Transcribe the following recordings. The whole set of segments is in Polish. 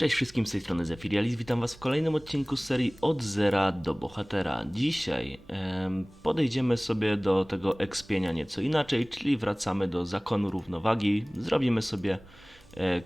Cześć wszystkim z tej strony Zefirialis, witam Was w kolejnym odcinku z serii Od Zera do Bohatera. Dzisiaj em, podejdziemy sobie do tego ekspienia nieco inaczej, czyli wracamy do zakonu równowagi, zrobimy sobie e.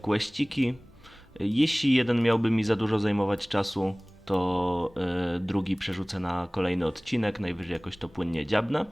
Jeśli jeden miałby mi za dużo zajmować czasu, to e, drugi przerzucę na kolejny odcinek, najwyżej jakoś to płynnie dziabnę.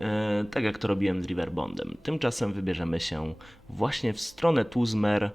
E, tak jak to robiłem z Riverbondem. Tymczasem wybierzemy się właśnie w stronę Tuzmer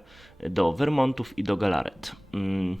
do Vermontów i do Galaret. Mm.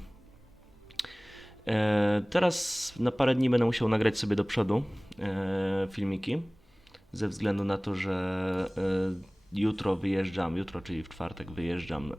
E, Teraz na parę dni będę musiał nagrać sobie do przodu e, filmiki, ze względu na to, że e, jutro wyjeżdżam, jutro, czyli w czwartek wyjeżdżam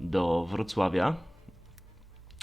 do Wrocławia.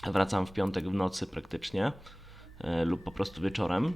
Wracam w piątek w nocy praktycznie e, lub po prostu wieczorem.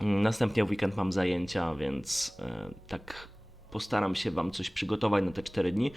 Następnie w weekend mam zajęcia, więc e, tak postaram się Wam coś przygotować na te 4 dni.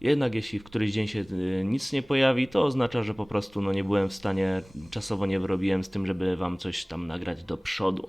Jednak jeśli w któryś dzień się e, nic nie pojawi, to oznacza, że po prostu no, nie byłem w stanie, czasowo nie wyrobiłem z tym, żeby Wam coś tam nagrać do przodu.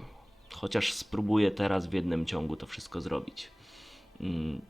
Chociaż spróbuję teraz w jednym ciągu to wszystko zrobić. Mm.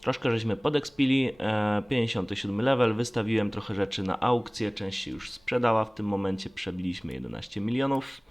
Troszkę żeśmy podekspili, e, 57 level, wystawiłem trochę rzeczy na aukcję, część się już sprzedała w tym momencie, przebiliśmy 11 milionów.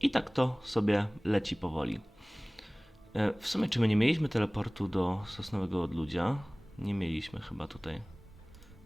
I tak to sobie leci powoli. E, W sumie, czy my nie mieliśmy teleportu do Sosnowego Odludzia? Nie mieliśmy chyba tutaj.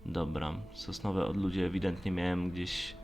Dobra, Sosnowe Odludzie ewidentnie miałem gdzieś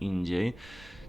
indziej.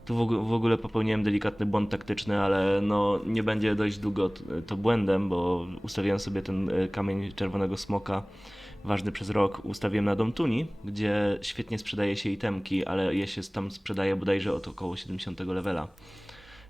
Tu w, og- w ogóle popełniłem delikatny błąd taktyczny, ale no nie będzie dość długo to błędem, bo ustawiłem sobie ten e, kamień czerwonego smoka ważny przez rok ustawiłem na Dom Tuni, gdzie świetnie sprzedaje się itemki, ale je się tam sprzedaje bodajże od około 70 levela,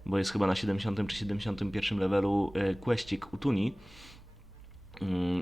bo jest chyba na 70 czy 71 levelu e, questik u Tuni. Mm,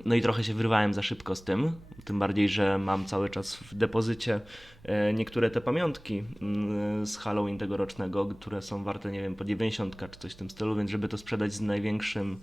No i trochę się wyrwałem za szybko z tym, tym bardziej, że mam cały czas w depozycie e, niektóre te pamiątki mm, z Halloween tegorocznego, które są warte, nie wiem, po 90 czy coś w tym stylu, więc żeby to sprzedać z największym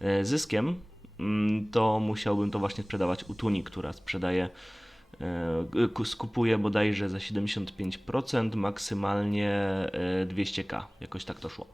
e, zyskiem, mm, to musiałbym to właśnie sprzedawać u Tuni, która sprzedaje, e, ku- skupuje bodajże za 75%, maksymalnie e, 200k, jakoś tak to szło.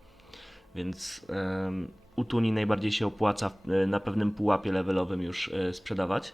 Więc em, u Tuni najbardziej się opłaca e, na pewnym pułapie levelowym już e, sprzedawać.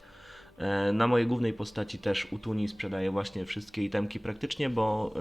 E, Na mojej głównej postaci też u Tuni sprzedaję właśnie wszystkie itemki praktycznie, bo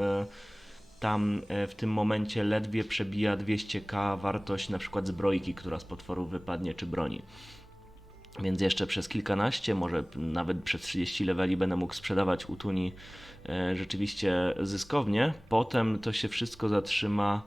tam w tym momencie ledwie przebija 200k wartość na przykład zbrojki, która z potworów wypadnie, czy broni. Więc jeszcze przez kilkanaście, może nawet przez 30 leveli będę mógł sprzedawać u Tuni e, rzeczywiście zyskownie. Potem to się wszystko zatrzyma.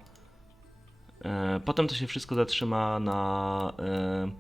E, Potem to się wszystko zatrzyma na, e,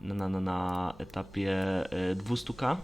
na, na, na, etapie e, 200k,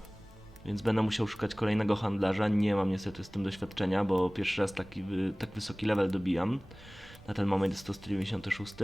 więc będę musiał szukać kolejnego handlarza. Nie mam niestety z tym doświadczenia, bo pierwszy raz taki, tak wysoki level dobijam. Na ten moment jest to 196.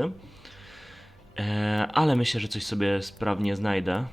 E, ale myślę, że coś sobie sprawnie znajdę.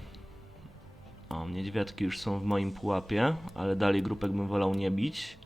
O, niedźwiadki już są w moim pułapie, ale dalej grupek bym wolał nie bić,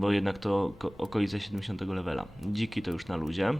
bo jednak to ko- okolice 70 levela. Dziki to już na luzie,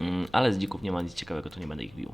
Mm, ale z dzików nie ma nic ciekawego, to nie będę ich bił.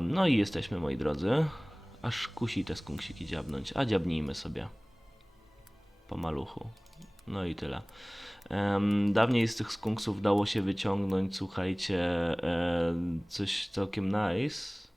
No i jesteśmy, moi drodzy. Aż kusi te skunksiki dziabnąć, a dziabnijmy sobie. Po maluchu. No i tyle. Dawniej z tych skunksów dało się wyciągnąć, słuchajcie, e, coś całkiem nice.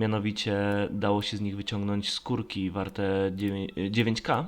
Mianowicie dało się z nich wyciągnąć skórki warte dziewię- 9k.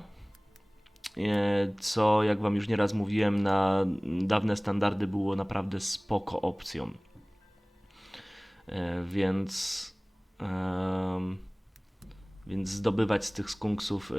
E, Co, jak Wam już nieraz mówiłem, na dawne standardy było naprawdę spoko opcją. E, Więc. więc zdobywać z tych skunksów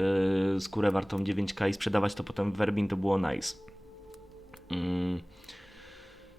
y, skórę wartą 9k i sprzedawać to potem w Werbin to było nice.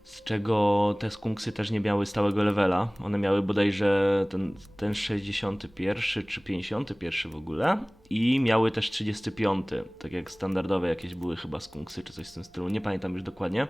Z czego te skunksy też nie miały stałego levela. One miały bodajże ten, ten 61 czy 51 w ogóle. I miały też 35, tak jak standardowe jakieś były chyba skunksy czy coś w tym stylu. Nie pamiętam już dokładnie.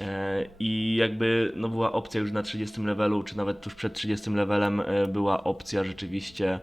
E, I jakby no była opcja już na 30 levelu, czy nawet tuż przed 30 levelem e, była opcja rzeczywiście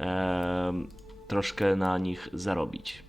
e, troszkę na nich zarobić.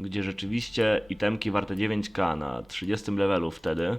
Gdzie rzeczywiście itemki warte 9k na 30 levelu wtedy,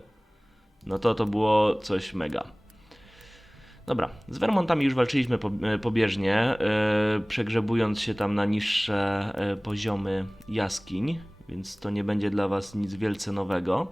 no to to było coś mega. Dobra, z Vermontami już walczyliśmy e, pobieżnie, e, przegrzebując się tam na niższe e, poziomy jaskiń, więc to nie będzie dla Was nic wielce nowego.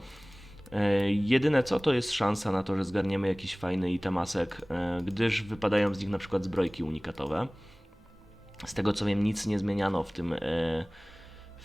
Jedyne co to jest szansa na to, że zgarniemy jakiś fajny itemasek, gdyż wypadają z nich na przykład zbrojki unikatowe. Z tego co wiem, nic nie zmieniano w tym.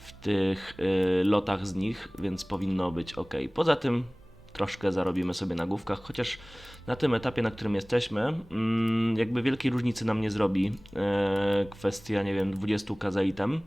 W tych e, lotach z nich, więc powinno być ok. Poza tym troszkę zarobimy sobie na główkach, chociaż na tym etapie, na którym jesteśmy, mm, jakby wielkiej różnicy nam nie zrobi e, kwestia, nie wiem, 20k za item.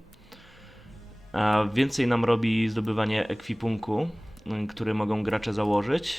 A więcej nam robi zdobywanie ekwipunku, y, który mogą gracze założyć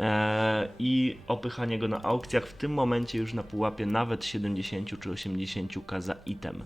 e, i opychanie go na aukcjach w tym momencie już na pułapie nawet 70 czy 80k za item.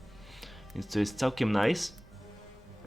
Więc to jest całkiem nice.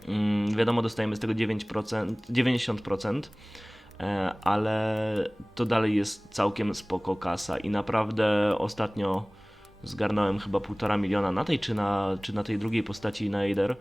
Mm, wiadomo, dostajemy z tego 9%, 90%, e, ale to dalej jest całkiem spoko kasa i naprawdę ostatnio zgarnąłem chyba półtora miliona na tej czy na, czy na tej drugiej postaci na Eider.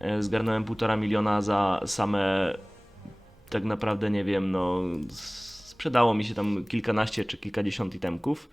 E, Zgarnąłem półtora miliona za same tak naprawdę nie wiem, no sprzedało mi się tam kilkanaście czy kilkadziesiąt itemków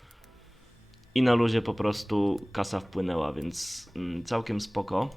i na luzie po prostu kasa wpłynęła, więc mm, całkiem spoko.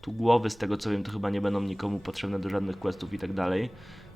Tu głowy z tego co wiem to chyba nie będą nikomu potrzebne do żadnych questów i tak dalej,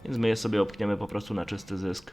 więc my je sobie opkniemy po prostu na czysty zysk.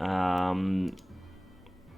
Em,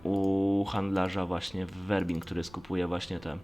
u handlarza właśnie w Werbin, który skupuje właśnie te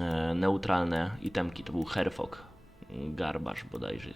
e, neutralne itemki. To był Herfog, garbarz bodajże,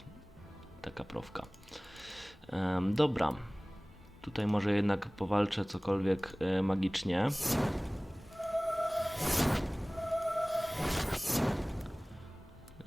taka profka. Em, dobra, tutaj może jednak powalczę cokolwiek e, magicznie.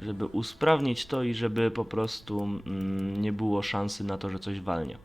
Żeby usprawnić to i żeby po prostu mm, nie było szansy na to, że coś walnie.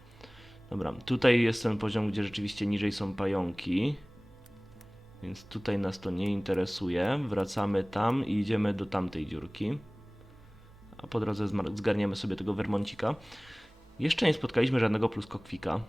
Dobra, tutaj jest ten poziom, gdzie rzeczywiście niżej są pająki. Więc tutaj nas to nie interesuje. Wracamy tam i idziemy do tamtej dziurki. A po drodze zgarniemy sobie tego wermoncika. Jeszcze nie spotkaliśmy żadnego pluskokwika.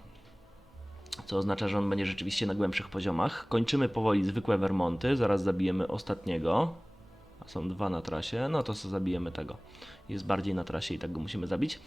Co oznacza, że on będzie rzeczywiście na głębszych poziomach. Kończymy powoli zwykłe wermonty. Zaraz zabijemy ostatniego. Są dwa na trasie. No to co zabijemy tego. Jest bardziej na trasie i tak go musimy zabić.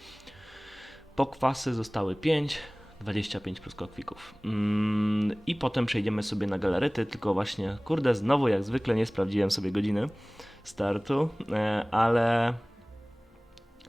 Pokwasy zostały 5, 25 plus kokwików. Mm, I potem przejdziemy sobie na galaryty, tylko właśnie, kurde, znowu jak zwykle nie sprawdziłem sobie godziny startu, e, ale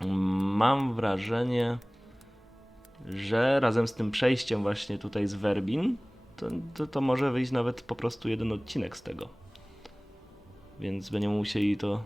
mam wrażenie, że razem z tym przejściem właśnie tutaj z Werbin, to, to, to może wyjść nawet po prostu jeden odcinek z tego. Więc będziemy musieli to,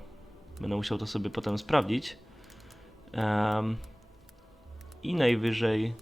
będę musiał to sobie potem sprawdzić. Em, i najwyżej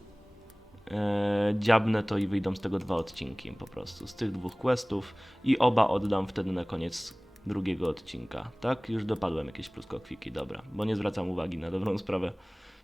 e, dziabnę to i wyjdą z tego dwa odcinki po prostu, z tych dwóch questów i oba oddam wtedy na koniec drugiego odcinka. Tak, już dopadłem jakieś pluskokwiki, dobra, bo nie zwracam uwagi na dobrą sprawę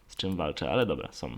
z czym walczę, ale dobra, są.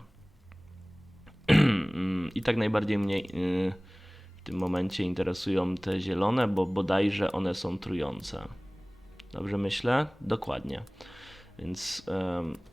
I tak najbardziej mnie y, w tym momencie interesują te zielone, bo bodajże one są trujące. Dobrze myślę? Dokładnie. Więc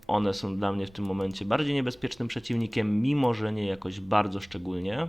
one są dla mnie w tym momencie bardziej niebezpiecznym przeciwnikiem, mimo że nie jakoś bardzo szczególnie.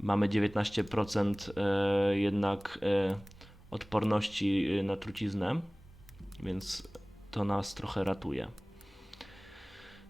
Mamy 19% e, jednak e, odporności e, na truciznę, więc to nas trochę ratuje.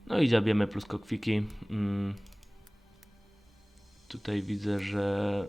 No i dziabiemy plus kokwiki. Mm. Tutaj widzę, że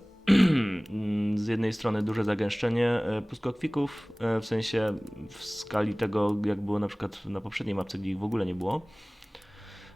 z jednej strony duże zagęszczenie e, pluskokwików, e, w sensie w skali tego, jak było na przykład na poprzedniej mapce, gdzie ich w ogóle nie było.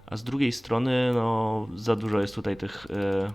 A z drugiej strony, no, za dużo jest tutaj tych e,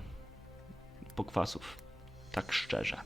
pokwasów. Tak szczerze.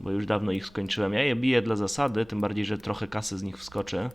Bo już dawno ich skończyłem. Ja je biję dla zasady, tym bardziej, że trochę kasy z nich wskoczy.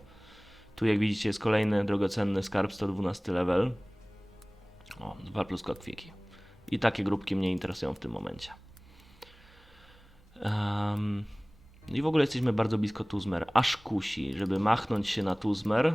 Tu, jak widzicie, jest kolejny drogocenny skarb 112 level. O, dwa pluskokwiki. I takie grupki mnie interesują w tym momencie. Um, I w ogóle jesteśmy bardzo blisko Tuzmer. Aż kusi, żeby machnąć się na Tuzmer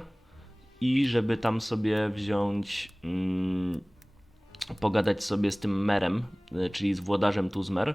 i żeby tam sobie wziąć, mm, pogadać sobie z tym merem, y, czyli z włodarzem Tuzmer.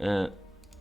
Y,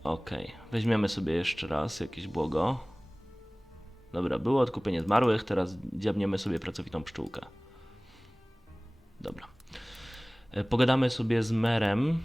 Okej, weźmiemy sobie jeszcze raz jakieś błogo. Dobra, było odkupienie zmarłych, teraz dziabniemy sobie pracowitą pszczółkę. Dobra. E, Pogadamy sobie z merem,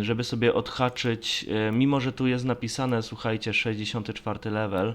żeby sobie odhaczyć, e, mimo że tu jest napisane, słuchajcie, 64 level,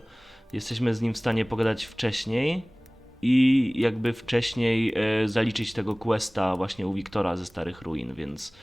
jesteśmy z nim w stanie pogadać wcześniej i jakby wcześniej e, zaliczyć tego questa właśnie u Wiktora ze Starych Ruin, więc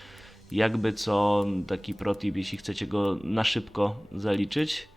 jakby co, taki protip, jeśli chcecie go na szybko zaliczyć,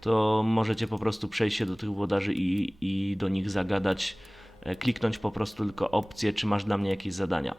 to możecie po prostu przejść się do tych włodarzy i, i do nich zagadać e, kliknąć po prostu tylko opcję, czy masz dla mnie jakieś zadania.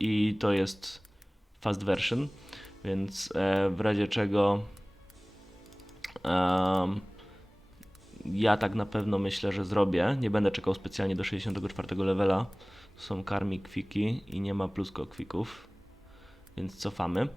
I to jest fast version, więc e, w razie czego ja tak na pewno myślę, że zrobię. Nie będę czekał specjalnie do 64 levela. Są karmi kwiki i nie ma plusko kwików, więc cofamy.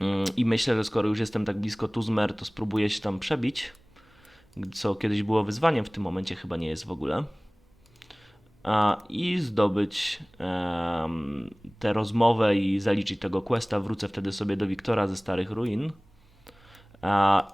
Mm, I myślę, że skoro już jestem tak blisko Tuzmer, to spróbuję się tam przebić. Co kiedyś było wyzwaniem, w tym momencie chyba nie jest w ogóle. I zdobyć em, tę rozmowę i zaliczyć tego questa. Wrócę wtedy sobie do Wiktora ze Starych Ruin.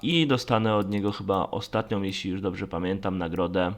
I dostanę od niego chyba ostatnią, jeśli już dobrze pamiętam, nagrodę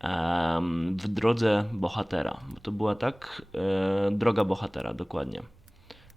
em, w drodze bohatera. Bo to była tak, e, droga bohatera, dokładnie.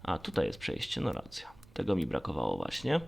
A tutaj jest przejście, no racja. Tego mi brakowało właśnie.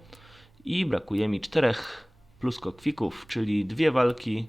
I brakuje mi czterech pluskokwików, czyli dwie walki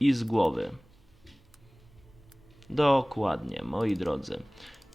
i z głowy. Dokładnie, moi drodzy.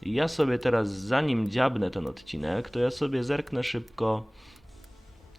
Ja sobie teraz, zanim dziabnę ten odcinek, to ja sobie zerknę szybko,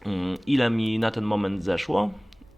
mm, ile mi na ten moment zeszło.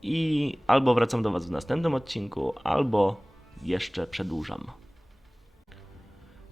I albo wracam do Was w następnym odcinku, albo jeszcze przedłużam.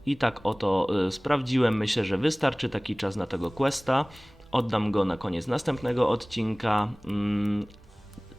I tak oto y, sprawdziłem. Myślę, że wystarczy taki czas na tego questa. Oddam go na koniec następnego odcinka.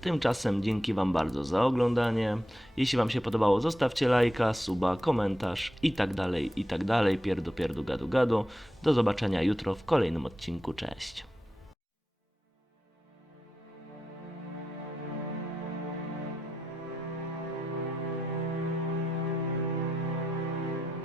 Tymczasem dzięki Wam bardzo za oglądanie. Jeśli Wam się podobało, zostawcie lajka, suba, komentarz i tak dalej, i tak dalej. Pierdu, pierdu, gadu, gadu. Do zobaczenia jutro w kolejnym odcinku. Cześć.